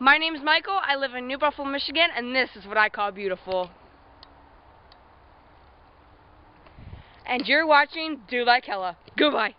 My name's Michael. I live in New Buffalo, Michigan, and this is what I call beautiful. And you're watching Dude Like Hella. Goodbye.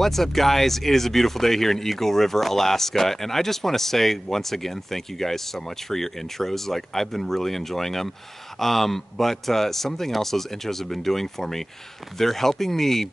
What's up guys? It is a beautiful day here in Eagle River, Alaska, and I just want to say once again, thank you guys so much for your intros. Like, I've been really enjoying them. Um, but uh, something else those intros have been doing for me, they're helping me,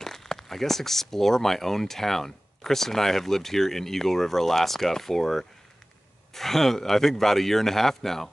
I guess, explore my own town. Kristen and I have lived here in Eagle River, Alaska for, I think about a year and a half now.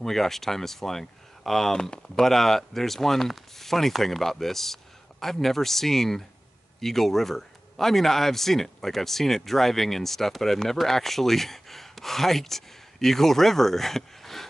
Oh my gosh, time is flying. Um, but uh, there's one funny thing about this. I've never seen Eagle River. I mean, I've seen it. Like, I've seen it driving and stuff, but I've never actually hiked Eagle River.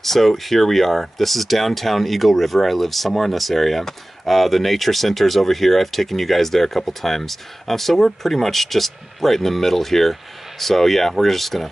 So here we are. This is downtown Eagle River. I live somewhere in this area. Uh, the nature center's over here. I've taken you guys there a couple times. Um, so we're pretty much just right in the middle here. So yeah, we're just gonna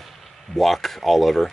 walk all over.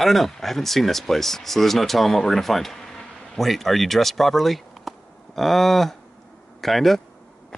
I don't know. I haven't seen this place. So there's no telling what we're gonna find. Wait, are you dressed properly? Uh, kinda.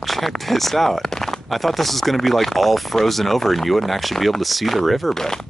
Check this out. I thought this was going to be like all frozen over and you wouldn't actually be able to see the river, but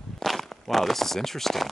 wow, this is interesting.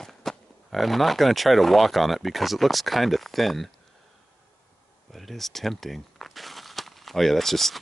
I'm not going to try to walk on it because it looks kind of thin, but it is tempting. Oh yeah, that's just,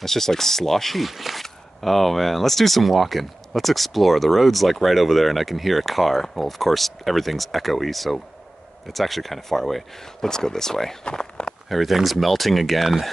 that's just like sloshy. Oh man, let's do some walking. Let's explore. The road's like right over there and I can hear a car. Well, of course, everything's echoey, so it's actually kind of far away. Let's go this way. Everything's melting again.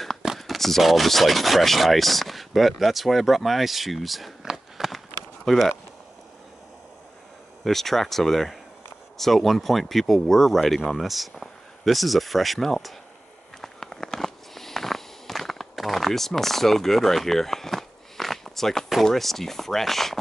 This is all just like fresh ice, but that's why I brought my ice shoes. Look at that. There's tracks over there. So at one point people were riding on this. This is a fresh melt. Oh dude, it smells so good right here. It's like foresty fresh.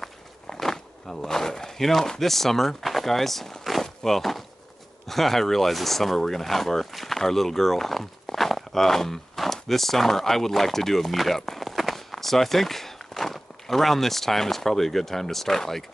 I love it. You know, this summer, guys, well, I realize this summer we're gonna have our, our little girl. Um, this summer I would like to do a meetup. So I think around this time is probably a good time to start like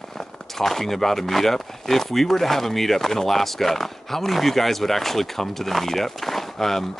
talking about a meetup. If we were to have a meetup in Alaska, how many of you guys would actually come to the meetup? Um,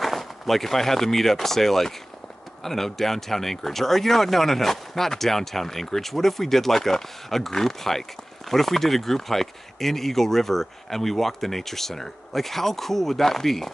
like if I had the meetup, say like, I don't know, downtown Anchorage, or, or you know what, no, no, no, not downtown Anchorage. What if we did like a, a group hike? What if we did a group hike in Eagle River and we walked the nature center? Like how cool would that be?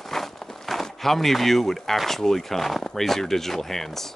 How many of you would actually come? Raise your digital hands.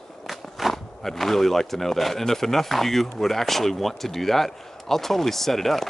I'd really like to know that. And if enough of you would actually want to do that, I'll totally set it up.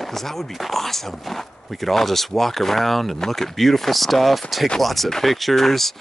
Because that would be awesome. We could all just walk around and look at beautiful stuff, take lots of pictures,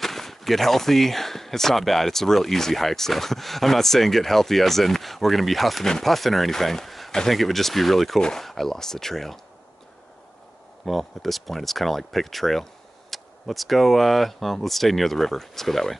get healthy. It's not bad. It's a real easy hike, so I'm not saying get healthy as in we're going to be huffing and puffing or anything. I think it would just be really cool. I lost the trail. Well, at this point, it's kind of like pick a trail. Let's go, uh, well, let's stay near the river. Let's go that way.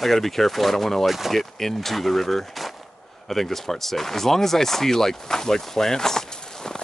I gotta be careful. I don't want to like get into the river. I think this part's safe. As long as I see like like plants,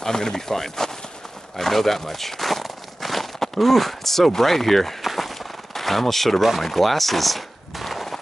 I'm gonna be fine. I know that much. Ooh, it's so bright here. I almost should have brought my glasses.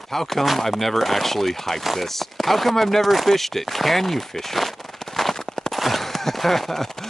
How come I've never actually hiked this? How come I've never fished it? Can you fish it?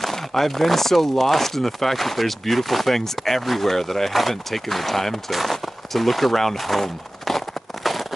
I've been so lost in the fact that there's beautiful things everywhere that I haven't taken the time to, to look around home.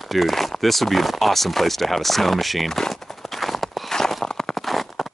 Dude, this would be an awesome place to have a snow machine.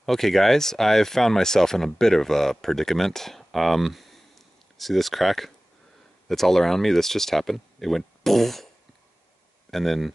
Okay guys, I've found myself in a bit of a predicament. Um, see this crack that's all around me? This just happened. It went boom, and then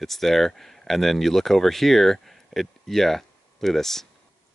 it's there. And then you look over here, it, yeah, look at this.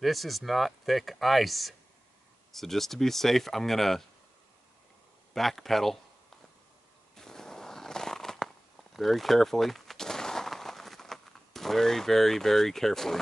This is not thick ice. So just to be safe, I'm gonna back pedal very carefully. Very, very, very carefully.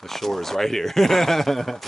The shore is right here.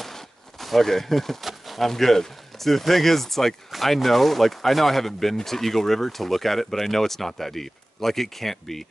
okay, I'm good. See, the thing is, it's like, I know, like, I know I haven't been to Eagle River to look at it, but I know it's not that deep. Like, it can't be.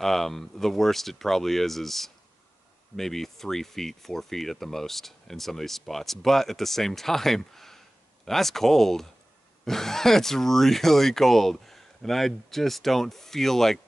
Um, the worst it probably is, is maybe three feet, four feet at the most in some of these spots. But at the same time, that's cold. it's really cold. And I just don't feel like,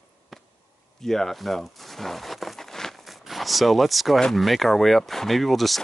yeah, no, no. So let's go ahead and make our way up. Maybe we'll just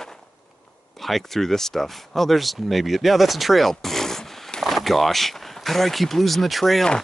hike through this stuff. Oh, there's maybe, yeah, that's a trail. Pfft, gosh, how do I keep losing the trail?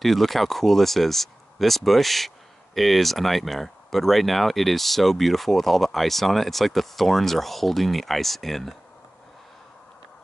Dude, look how cool this is. This bush is a nightmare, but right now it is so beautiful with all the ice on it. It's like the thorns are holding the ice in.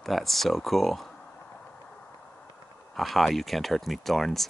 That's so cool. Haha, you can't hurt me, thorns.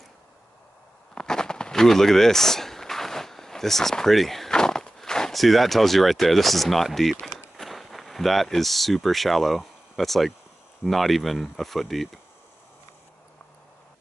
Ooh, look at this. This is pretty. See, that tells you right there, this is not deep. That is super shallow. That's like not even a foot deep.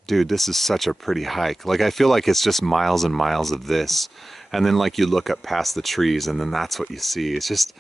Dude, this is such a pretty hike. Like, I feel like it's just miles and miles of this. And then, like, you look up past the trees, and then that's what you see. It's just,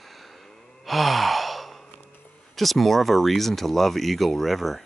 ah, just more of a reason to love Eagle River.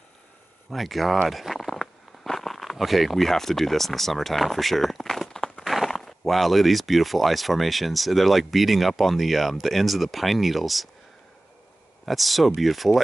My God. Okay, we have to do this in the summertime for sure. Wow, look at these beautiful ice formations. They're like beating up on the um, the ends of the pine needles. That's so beautiful.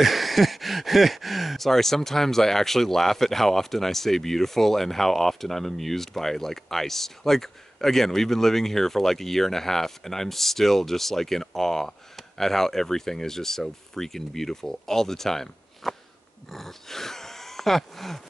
Sorry, sometimes I actually laugh at how often I say beautiful and how often I'm amused by like ice. Like again, we've been living here for like a year and a half and I'm still just like in awe at how everything is just so freaking beautiful all the time.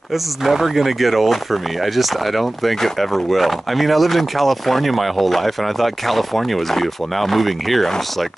this is never gonna get old for me. I just, I don't think it ever will. I mean, I lived in California my whole life and I thought California was beautiful. Now moving here, I'm just like,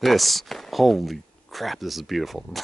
this, holy crap, this is beautiful.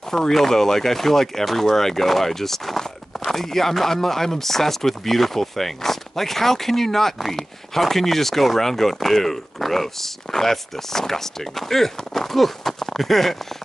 For real though, like I feel like everywhere I go, I just, uh, yeah, I'm, I'm, I'm obsessed with beautiful things. Like how can you not be? How can you just go around going, ew, gross, that's disgusting.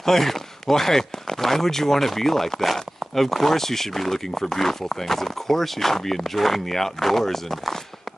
like, why, why would you want to be like that? Of course you should be looking for beautiful things. Of course you should be enjoying the outdoors and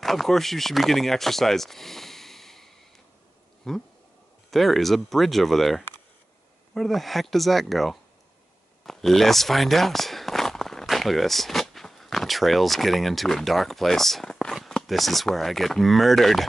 of course you should be getting exercise. There is a bridge over there. Where the heck does that go? Let's find out. Look at this. The trail's getting into a dark place. This is where I get murdered.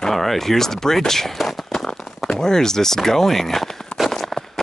All right, here's the bridge. Where is this going?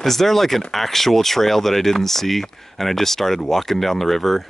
Is there like an actual trail that I didn't see and I just started walking down the river?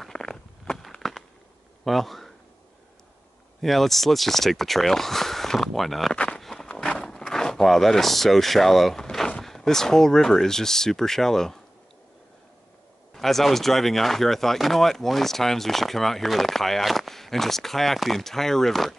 Well, yeah, let's let's just take the trail. Why not? Wow, that is so shallow. This whole river is just super shallow. As I was driving out here, I thought, you know what? One of these times we should come out here with a kayak and just kayak the entire river.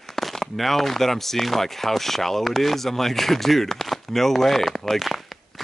Now that I'm seeing like how shallow it is, I'm like, dude, no way. Like,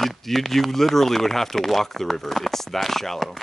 you, you, you literally would have to walk the river. It's that shallow.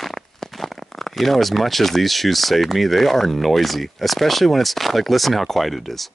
You know, as much as these shoes save me, they are noisy, especially when it's like, listen how quiet it is.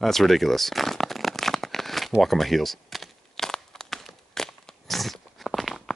That's ridiculous. Walk on my heels.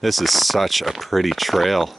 This is such a pretty trail.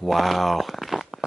Wow.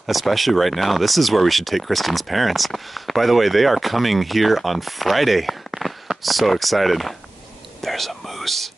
Especially right now. This is where we should take Kristen's parents. By the way, they are coming here on Friday. So excited. There's a moose.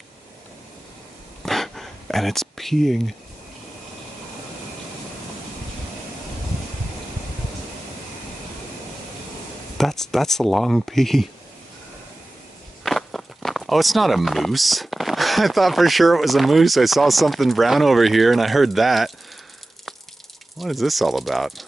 And it's peeing. That's that's a long pee. Oh, it's not a moose. I thought for sure it was a moose. I saw something brown over here and I heard that. What is this all about?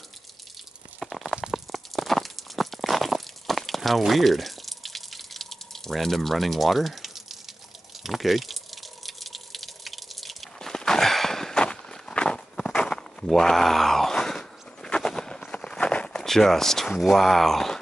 How weird. Random running water? Okay. Wow. Just wow.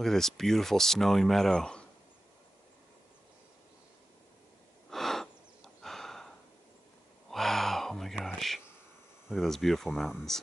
Look at this beautiful snowy meadow. Wow, oh my gosh. Look at those beautiful mountains.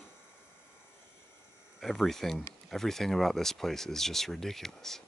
Everything, everything about this place is just ridiculous.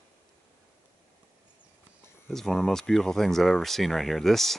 This is one of the most beautiful things I've ever seen right here. This,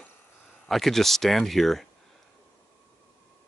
I could just stand here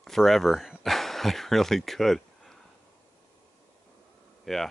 forever. I really could. Yeah.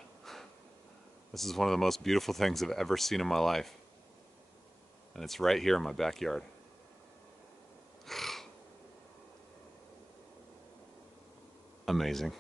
This is one of the most beautiful things I've ever seen in my life. And it's right here in my backyard. Amazing.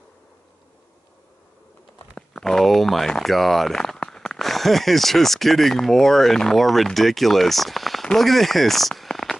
Oh my god. it's just getting more and more ridiculous. Look at this.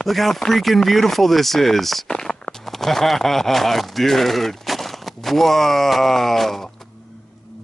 Look how freaking beautiful this is. Dude. Whoa.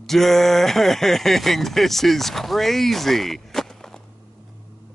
Dang, this is crazy.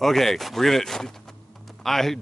Okay, we're gonna. I.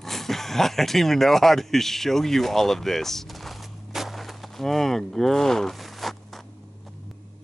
I don't even know how to show you all of this. Oh my god.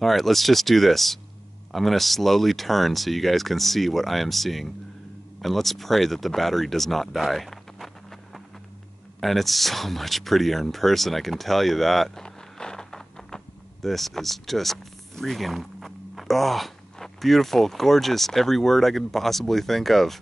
All right, let's just do this. I'm gonna slowly turn so you guys can see what I am seeing. And let's pray that the battery does not die. And it's so much prettier in person, I can tell you that. This is just freaking, oh, beautiful, gorgeous, every word I can possibly think of.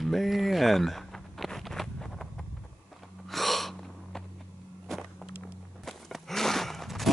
Man.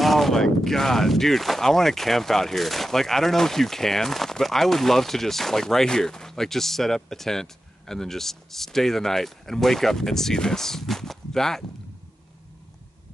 Oh my god, dude, I want to camp out here. Like, I don't know if you can, but I would love to just, like, right here, like, just set up a tent and then just stay the night and wake up and see this. That,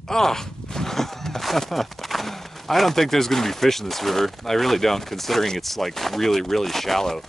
ah. Oh. I don't think there's going to be fish in this river. I really don't, considering it's like really, really shallow.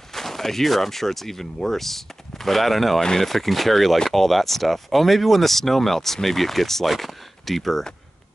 Uh, here, I'm sure it's even worse. But I don't know. I mean, if it can carry like all that stuff. Oh, maybe when the snow melts, maybe it gets like deeper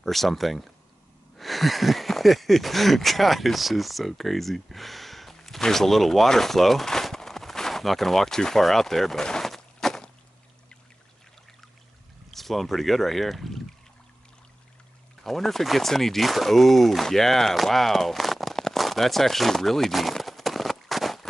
or something. God, it's just so crazy. Here's a little water flow. Not going to walk too far out there, but it's flowing pretty good right here. I wonder if it gets any deeper. Oh, yeah, wow. That's actually really deep.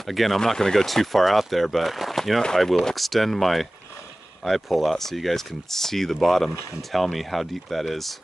Again, I'm not going to go too far out there, but you know, I will extend my eye pole out so you guys can see the bottom and tell me how deep that is.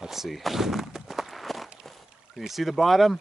Let's see. Can you see the bottom?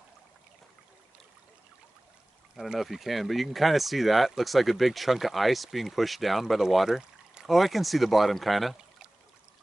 I don't know if you can, but you can kind of see that. Looks like a big chunk of ice being pushed down by the water. Oh, I can see the bottom kind of.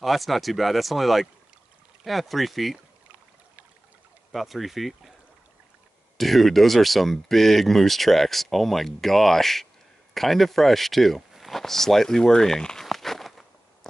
Oh, that's not too bad. That's only like yeah, three feet. About three feet. Dude, those are some big moose tracks. Oh my gosh. Kind of fresh too. Slightly worrying.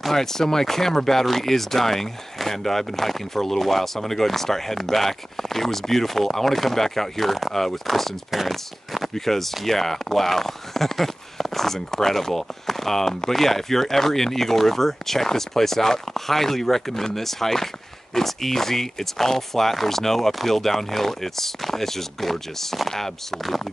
All right, so my camera battery is dying and I've been hiking for a little while, so I'm gonna go ahead and start heading back. It was beautiful. I wanna come back out here uh, with Kristen's parents because yeah, wow. this is incredible. Um, but yeah, if you're ever in Eagle River, check this place out. Highly recommend this hike. It's easy. It's all flat. There's no uphill, downhill. It's it's just gorgeous. Absolutely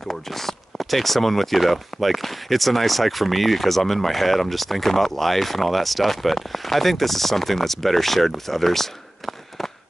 gorgeous. Take someone with you though. Like it's a nice hike for me because I'm in my head. I'm just thinking about life and all that stuff. But I think this is something that's better shared with others.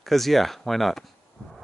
Cause yeah, why not?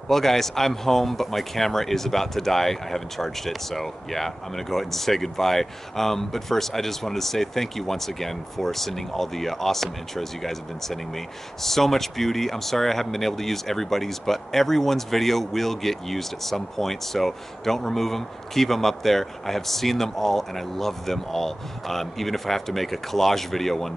Well guys, I'm home, but my camera is about to die. I haven't charged it, so yeah, I'm gonna go ahead and say goodbye. Um, but first, I just wanted to say thank you once again for sending all the uh, awesome intros you guys have been sending me. So much beauty. I'm sorry I haven't been able to use everybody's, but everyone's video will get used at some point, so don't remove them. Keep them up there. I have seen them all, and I love them all. Um, even if I have to make a collage video one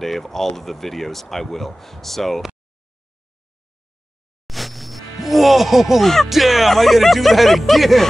day of all of the videos, I will. So Whoa, damn, I gotta do that again.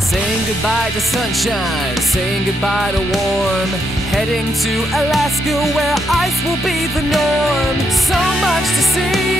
saying goodbye to sunshine, saying goodbye to warm. Heading to Alaska where ice will be the norm. So much to see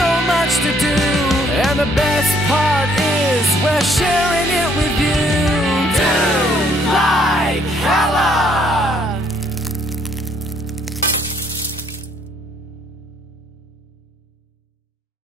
so much to do. And the best part is we're sharing it with you. Dude like hella!